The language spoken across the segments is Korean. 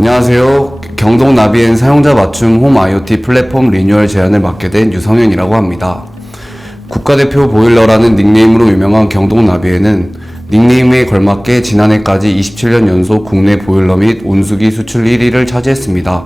안녕하세요. 경동 나비엔 사용자 맞춤 홈 IoT 플랫폼 리뉴얼 제안을 맡게 된 유성현이라고 합니다. 국가대표 보일러라는 닉네임으로 유명한 경동 나비에는 닉네임에 걸맞게 지난해까지 27년 연속 국내 보일러 및 온수기 수출 1위를 차지했습니다.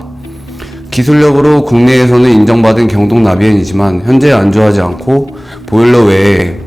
기술력으로 국내에서는 인정받은 경동 나비엔이지만 현재 안주하지 않고 보일러 외에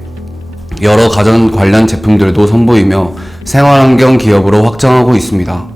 여러 가전 관련 제품들도 선보이며 생활환경 기업으로 확장하고 있습니다.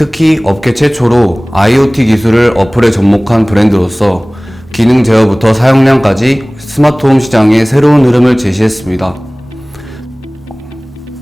특히 업계 최초로 IoT 기술을 어플에 접목한 브랜드로서 기능 제어부터 사용량까지 스마트홈 시장에 새로운 흐름을 제시했습니다.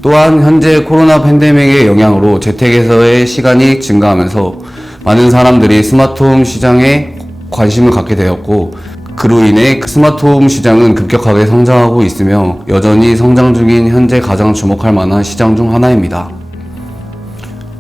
또한 현재 코로나 팬데믹의 영향으로 재택에서의 시간이 증가하면서 많은 사람들이 스마트홈 시장에 관심을 갖게 되었고 그로 인해 스마트홈 시장은 급격하게 성장하고 있으며 여전히 성장 중인 현재 가장 주목할 만한 시장 중 하나입니다.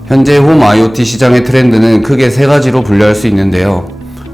현재 홈 IoT 시장의 트렌드는 크게 세 가지로 분류할 수 있는데요.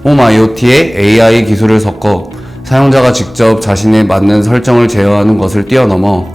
홈 IoT에 AI 기술을 섞어 사용자가 직접 자신에 맞는 설정을 제어하는 것을 뛰어넘어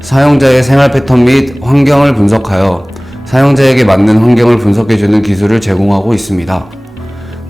사용자의 생활 패턴 및 환경을 분석하여 사용자에게 맞는 환경을 분석해주는 기술을 제공하고 있습니다.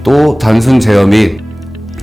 또 단순 제어 및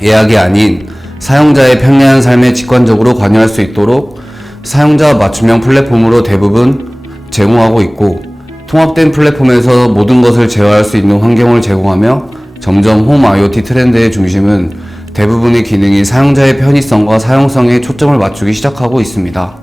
예약이 아닌 사용자의 편리한 삶에 직관적으로 관여할 수 있도록 사용자 맞춤형 플랫폼으로 대부분 제공하고 있고 통합된 플랫폼에서 모든 것을 제어할 수 있는 환경을 제공하며 점점 홈 IoT 트렌드의 중심은 대부분의 기능이 사용자의 편의성과 사용성에 초점을 맞추기 시작하고 있습니다.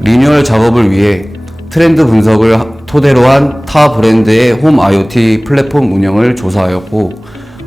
리뉴얼 작업을 위해 트렌드 분석을 하- 토대로 한 타 브랜드의 홈 IoT 플랫폼 운영을 조사하였고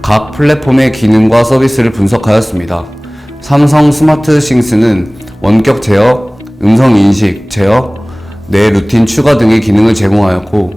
각 플랫폼의 기능과 서비스를 분석하였습니다. 삼성 스마트 싱스는 원격 제어, 음성 인식 제어, 내 루틴 추가 등의 기능을 제공하였고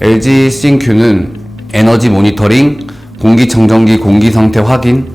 LG 싱큐는 에너지 모니터링, 공기청정기 공기 상태 확인,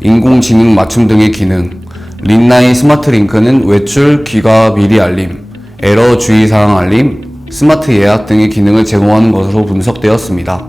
인공지능 맞춤 등의 기능, 린나인 스마트 링크는 외출 귀가 미리 알림, 에러 주의사항 알림, 스마트 예약 등의 기능을 제공하는 것으로 분석되었습니다.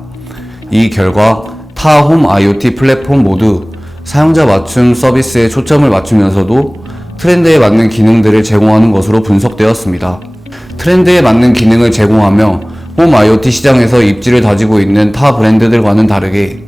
이 결과 타 홈 IoT 플랫폼 모두 사용자 맞춤 서비스에 초점을 맞추면서도 트렌드에 맞는 기능들을 제공하는 것으로 분석되었습니다. 트렌드에 맞는 기능을 제공하며 홈 IoT 시장에서 입지를 다지고 있는 타 브랜드들과는 다르게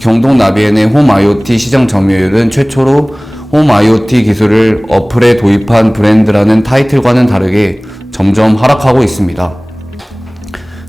경동 나비엔의 홈 IoT 시장 점유율은 최초로 홈 IoT 기술을 어플에 도입한 브랜드라는 타이틀과는 다르게 점점 하락하고 있습니다.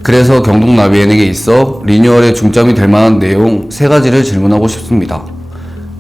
그래서 경동 나비엔에게 있어 리뉴얼에 중점이 될 만한 내용 세 가지를 질문하고 싶습니다.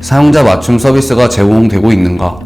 사용자 맞춤 서비스가 제공되고 있는가?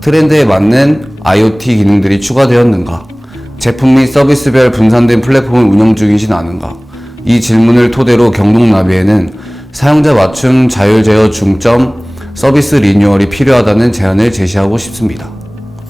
트렌드에 맞는 IoT 기능들이 추가되었는가? 제품 및 서비스별 분산된 플랫폼을 운영 중이진 않은가? 이 질문을 토대로 경동 나비에는 사용자 맞춤 자율 제어 중점 서비스 리뉴얼이 필요하다는 제안을 제시하고 싶습니다.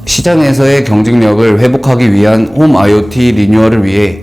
시장에서의 경쟁력을 회복하기 위한 홈 IoT 리뉴얼을 위해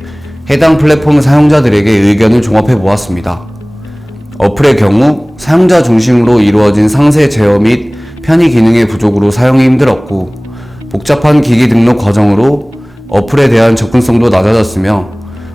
해당 플랫폼 사용자들에게 의견을 종합해 보았습니다. 어플의 경우 사용자 중심으로 이루어진 상세 제어 및 편의 기능의 부족으로 사용이 힘들었고 복잡한 기기 등록 과정으로 어플에 대한 접근성도 낮아졌으며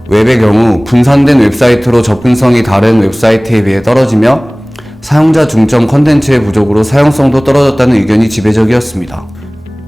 웹의 경우 분산된 웹사이트로 접근성이 다른 웹사이트에 비해 떨어지며 사용자 중점 컨텐츠의 부족으로 사용성도 떨어졌다는 의견이 지배적이었습니다.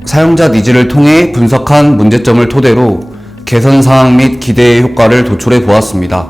사용자 니즈를 통해 분석한 문제점을 토대로 개선 사항 및 기대의 효과를 도출해 보았습니다.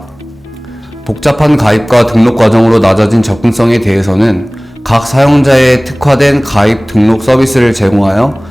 복잡한 가입과 등록 과정으로 낮아진 접근성에 대해서는 각 사용자의 특화된 가입 등록 서비스를 제공하여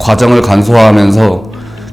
과정을 간소화하면서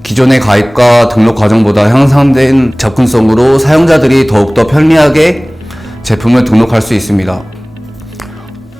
기존의 가입과 등록 과정보다 향상된 접근성으로 사용자들이 더욱더 편리하게 제품을 등록할 수 있습니다.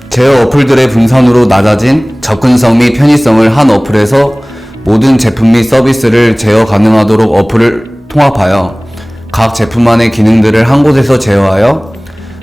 제어 어플들의 분산으로 낮아진 접근성 및 편의성을 한 어플에서 모든 제품 및 서비스를 제어 가능하도록 어플을 통합하여 각 제품만의 기능들을 한 곳에서 제어하여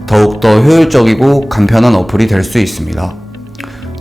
더욱더 효율적이고 간편한 어플이 될 수 있습니다.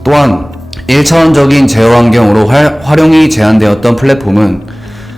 또한 1차원적인 제어 환경으로 활- 활용이 제한되었던 플랫폼은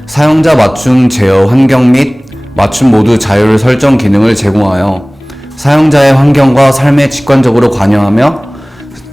사용자 맞춤 제어 환경 및 맞춤 모드 자율 설정 기능을 제공하여 사용자의 환경과 삶에 직관적으로 관여하며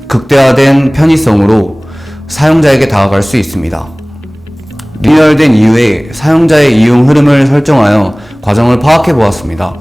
극대화된 편의성으로 사용자에게 다가갈 수 있습니다. 리뉴얼된 이후에 사용자의 이용 흐름을 설정하여 과정을 파악해 보았습니다.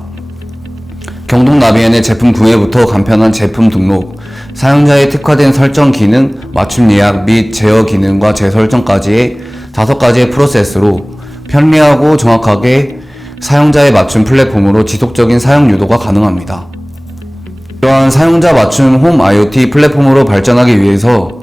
경동 나비엔의 제품 구매부터 간편한 제품 등록, 사용자의 특화된 설정 기능, 맞춤 예약 및 제어 기능과 재설정까지의 다섯 가지의 프로세스로 편리하고 정확하게 사용자에 맞춘 플랫폼으로 지속적인 사용 유도가 가능합니다. 이러한 사용자 맞춤 홈 IoT 플랫폼으로 발전하기 위해서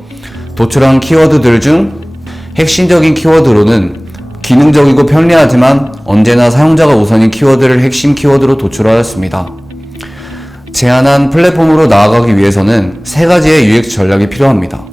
도출한 키워드들 중 핵심적인 키워드로는 기능적이고 편리하지만 언제나 사용자가 우선인 키워드를 핵심 키워드로 도출하였습니다. 제한한 플랫폼으로 나아가기 위해서는 세 가지의 UX 전략이 필요합니다.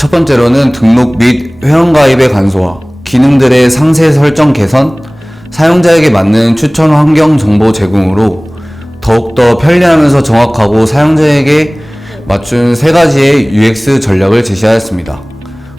첫 번째로는 등록 및 회원가입의 간소화, 기능들의 상세 설정 개선, 사용자에게 맞는 추천 환경 정보 제공으로 더욱더 편리하면서 정확하고 사용자에게 맞춘 세 가지의 UX 전략을 제시하였습니다.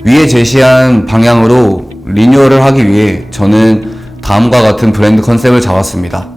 위에 제시한 방향으로 리뉴얼을 하기 위해 저는 다음과 같은 브랜드 컨셉을 잡았습니다.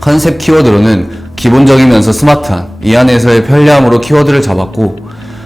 컨셉 키워드로는 기본적이면서 스마트한 이 안에서의 편리함으로 키워드를 잡았고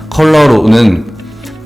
컬러로는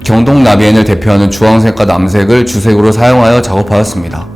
경동 나비엔을 대표하는 주황색과 남색을 주색으로 사용하여 작업하였습니다.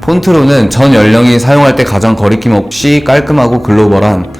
폰트로는 전 연령이 사용할 때 가장 거리낌 없이 깔끔하고 글로벌한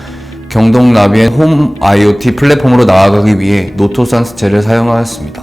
경동 나비엔 홈 IoT 플랫폼으로 나아가기 위해 노토 산스체를 사용하였습니다.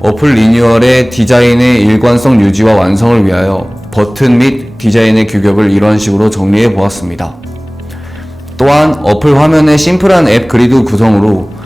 어플 리뉴얼의 디자인의 일관성 유지와 완성을 위하여 버튼 및 디자인의 규격을 이런 식으로 정리해 보았습니다. 또한 어플 화면의 심플한 앱 그리드 구성으로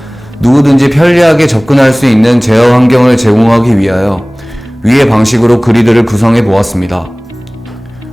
누구든지 편리하게 접근할 수 있는 제어 환경을 제공하기 위하여 위의 방식으로 그리드를 구성해 보았습니다.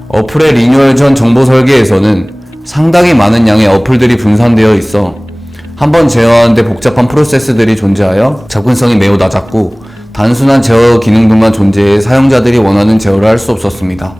어플의 리뉴얼 전 정보 설계에서는 상당히 많은 양의 어플들이 분산되어 있어 한 번 제어하는데 복잡한 프로세스들이 존재하여 접근성이 매우 낮았고 단순한 제어 기능들만 존재해 사용자들이 원하는 제어를 할 수 없었습니다.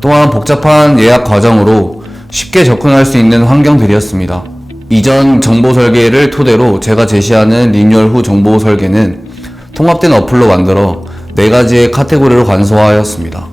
또한 복잡한 예약 과정으로 쉽게 접근할 수 있는 환경들이었습니다. 이전 정보 설계를 토대로 제가 제시하는 리뉴얼 후 정보 설계는 통합된 어플로 만들어 네 가지의 카테고리로 간소화하였습니다.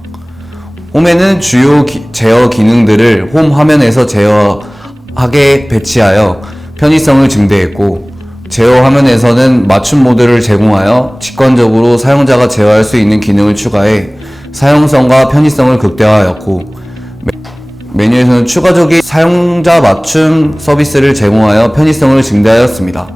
홈에는 주요 기- 제어 기능들을 홈 화면에서 제어하게 배치하여 편의성을 증대했고 제어 화면에서는 맞춤 모드를 제공하여 직관적으로 사용자가 제어할 수 있는 기능을 추가해 사용성과 편의성을 극대화하였고 메뉴에서는 추가적인 사용자 맞춤 서비스를 제공하여 편의성을 증대하였습니다.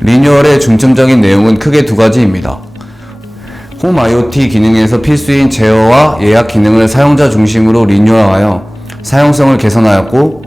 리뉴얼의 중점적인 내용은 크게 두 가지입니다. 홈 IoT 기능에서 필수인 제어와 예약 기능을 사용자 중심으로 리뉴얼하여 사용성을 개선하였고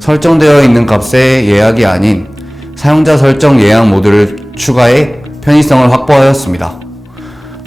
설정되어 있는 값의 예약이 아닌 사용자 설정 예약 모드를 추가해 편의성을 확보하였습니다.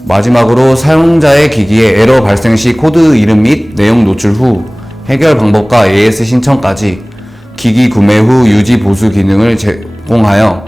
마지막으로 사용자의 기기에 에러 발생 시 코드 이름 및 내용 노출 후 해결 방법과 AS 신청까지 기기 구매 후 유지 보수 기능을 제공하여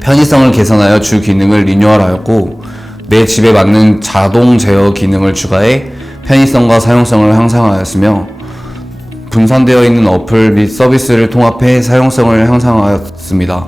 편의성을 개선하여 주 기능을 리뉴얼하였고 내 집에 맞는 자동 제어 기능을 추가해 편의성과 사용성을 향상하였으며 분산되어 있는 어플 및 서비스를 통합해 사용성을 향상하였습니다.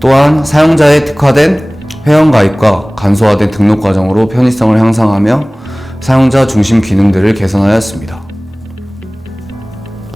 또한 사용자의 특화된 회원 가입과 간소화된 등록 과정으로 편의성을 향상하며 사용자 중심 기능들을 개선하였습니다.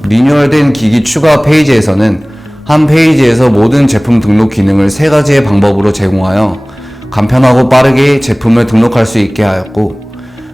리뉴얼된 기기 추가 페이지에서는 한 페이지에서 모든 제품 등록 기능을 세 가지의 방법으로 제공하여 간편하고 빠르게 제품을 등록할 수 있게 하였고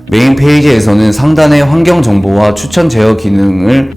메인 페이지에서는 상단의 환경 정보와 추천 제어 기능을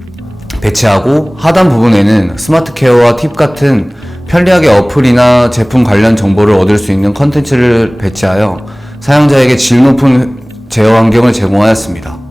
배치하고 하단 부분에는 스마트 케어와 팁 같은 편리하게 어플이나 제품 관련 정보를 얻을 수 있는 컨텐츠를 배치하여 사용자에게 질 높은 제어 환경을 제공하였습니다.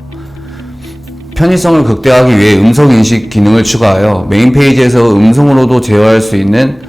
편의성을 극대화하기 위해 음성 인식 기능을 추가하여 메인 페이지에서 음성으로도 제어할 수 있는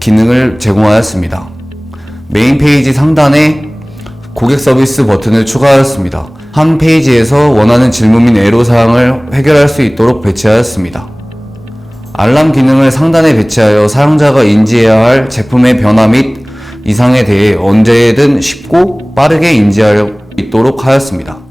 기능을 제공하였습니다. 메인 페이지 상단에 고객 서비스 버튼을 추가하였습니다. 한 페이지에서 원하는 질문 및 애로 사항을 해결할 수 있도록 배치하였습니다. 알람 기능을 상단에 배치하여 사용자가 인지해야 할 제품의 변화 및 이상에 대해 언제든 쉽고 빠르게 인지할 수 있도록 하였습니다.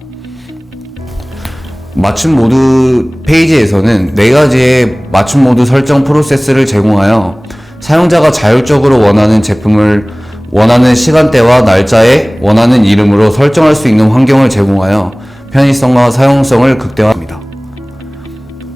맞춤 모드 페이지에서는 네 가지의 맞춤 모드 설정 프로세스를 제공하여 사용자가 자율적으로 원하는 제품을 원하는 시간대와 날짜에 원하는 이름으로 설정할 수 있는 환경을 제공하여 편의성과 사용성을 극대화합니다.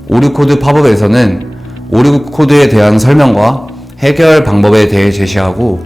오류 코드 팝업에서는 오류 코드에 대한 설명과 해결 방법에 대해 제시하고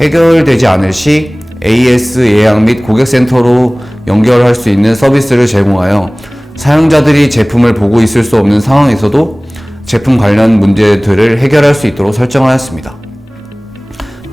해결되지 않을 시 AS 예약 및 고객센터로 연결할 수 있는 서비스를 제공하여 사용자들이 제품을 보고 있을 수 없는 상황에서도 제품 관련 문제들을 해결할 수 있도록 설정하였습니다.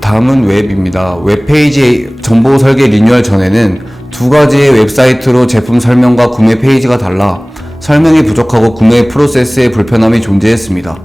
다음은 웹입니다. 웹페이지 정보 설계 리뉴얼 전에는 두 가지의 웹사이트로 제품 설명과 구매 페이지가 달라 설명이 부족하고 구매 프로세스에 불편함이 존재했습니다.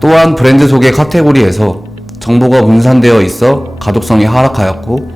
또한 브랜드 소개 카테고리에서 정보가 분산되어 있어 가독성이 하락하였고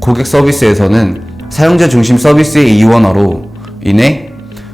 고객 서비스에서는 사용자 중심 서비스의 이원화로 인해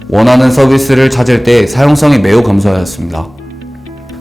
원하는 서비스를 찾을 때 사용성이 매우 감소하였습니다.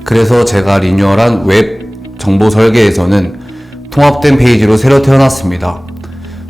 그래서 제가 리뉴얼한 웹 정보 설계에서는 통합된 페이지로 새로 태어났습니다.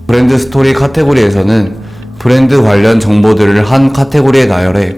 브랜드 스토리 카테고리에서는 브랜드 관련 정보들을 한 카테고리에 나열해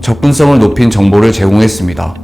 접근성을 높인 정보를 제공했습니다.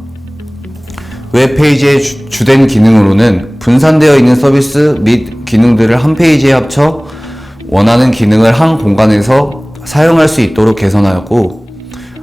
웹페이지의 주- 주된 기능으로는 분산되어 있는 서비스 및 기능들을 한 페이지에 합쳐 원하는 기능을 한 공간에서 사용할 수 있도록 개선하였고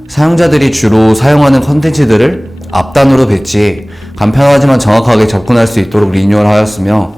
사용자들이 주로 사용하는 컨텐츠들을 앞단으로 배치해 간편하지만 정확하게 접근할 수 있도록 리뉴얼하였으며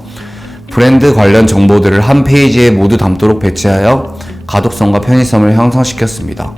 브랜드 관련 정보들을 한 페이지에 모두 담도록 배치하여 가독성과 편의성을 향상시켰습니다.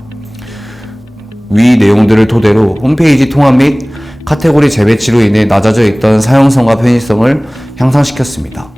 위 내용들을 토대로 홈페이지 통합 및 카테고리 재배치로 인해 낮아져 있던 사용성과 편의성을 향상시켰습니다.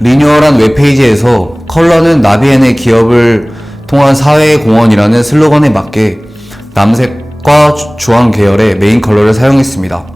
리뉴얼한 웹페이지에서 컬러는 나비엔의 기업을 통한 사회의 공헌이라는 슬로건에 맞게 남색과 주- 주황 계열의 메인 컬러를 사용했습니다.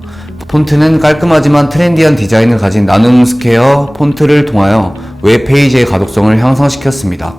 폰트는 깔끔하지만 트렌디한 디자인을 가진 나눔 스퀘어 폰트를 통하여 웹페이지의 가독성을 향상시켰습니다.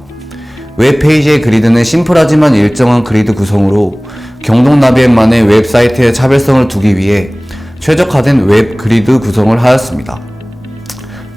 웹페이지의 그리드는 심플하지만 일정한 그리드 구성으로 경동나비엔만의 웹사이트의 차별성을 두기 위해 최적화된 웹 그리드 구성을 하였습니다.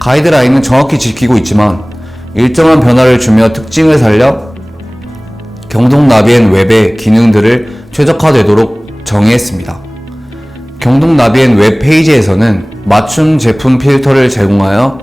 가이드라인은 정확히 지키고 있지만 일정한 변화를 주며 특징을 살려 경동 나비엔 웹의 기능들을 최적화되도록 정의했습니다. 경동 나비엔 웹 페이지에서는 맞춤 제품 필터를 제공하여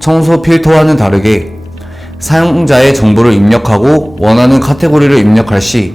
청소 필터와는 다르게 사용자의 정보를 입력하고 원하는 카테고리를 입력할 시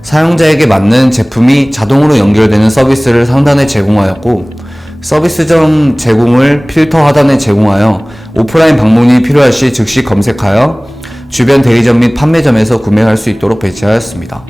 사용자에게 맞는 제품이 자동으로 연결되는 서비스를 상단에 제공하였고 서비스점 제공을 필터 하단에 제공하여 오프라인 방문이 필요할 시 즉시 검색하여 주변 대리점 및 판매점에서 구매할 수 있도록 배치하였습니다.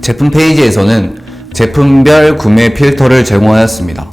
제품 페이지에서는 제품별 구매 필터를 제공하였습니다.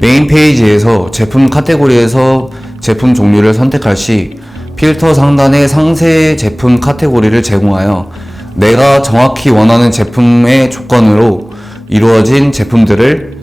메인 페이지에서 제품 카테고리에서 제품 종류를 선택할 시 필터 상단에 상세 제품 카테고리를 제공하여 내가 정확히 원하는 제품의 조건으로 이루어진 제품들을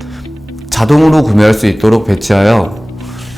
자동으로 구매할 수 있도록 배치하여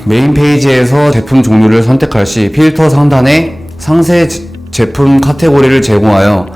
메인 페이지에서 제품 종류를 선택할 시 필터 상단에 상세 제- 제품 카테고리를 제공하여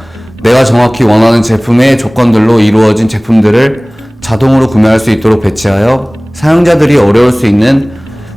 내가 정확히 원하는 제품의 조건들로 이루어진 제품들을 자동으로 구매할 수 있도록 배치하여 사용자들이 어려울 수 있는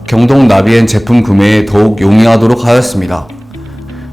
경동 나비엔 제품 구매에 더욱 용이하도록 하였습니다.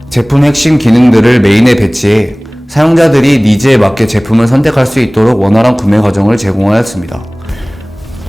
제품 핵심 기능들을 메인에 배치해 사용자들이 니즈에 맞게 제품을 선택할 수 있도록 원활한 구매 과정을 제공하였습니다.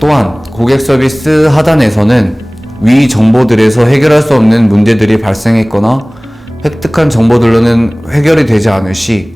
또한 고객 서비스 하단에서는 위 정보들에서 해결할 수 없는 문제들이 발생했거나 획득한 정보들로는 해결이 되지 않을 시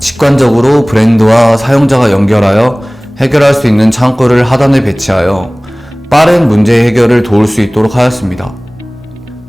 직관적으로 브랜드와 사용자가 연결하여 해결할 수 있는 창구를 하단에 배치하여 빠른 문제 해결을 도울 수 있도록 하였습니다.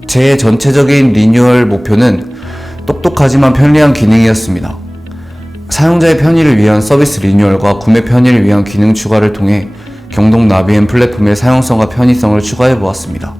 제 전체적인 리뉴얼 목표는 똑똑하지만 편리한 기능이었습니다. 사용자의 편의를 위한 서비스 리뉴얼과 구매 편의를 위한 기능 추가를 통해 경동 나비엔 플랫폼의 사용성과 편의성을 추가해 보았습니다.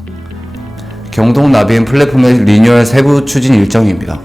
경동 나비엔 플랫폼의 리뉴얼 세부 추진 일정입니다.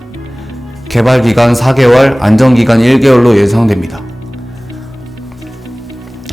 개발 기간 4개월, 안정 기간 1개월로 예상됩니다.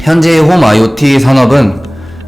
현재의 홈 IoT 산업은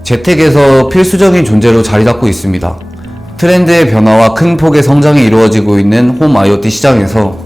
재택에서 필수적인 존재로 자리 잡고 있습니다. 트렌드의 변화와 큰 폭의 성장이 이루어지고 있는 홈 IoT 시장에서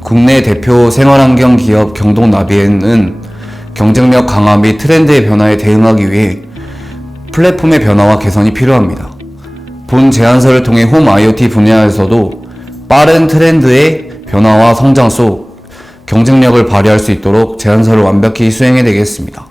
국내 대표 생활환경 기업 경동나비엔은 경쟁력 강화 및 트렌드의 변화에 대응하기 위해 플랫폼의 변화와 개선이 필요합니다. 본 제안서를 통해 홈 IoT 분야에서도 빠른 트렌드의 변화와 성장 속 경쟁력을 발휘할 수 있도록 제안서를 완벽히 수행해 내겠습니다.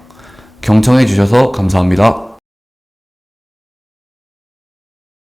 경청해 주셔서 감사합니다.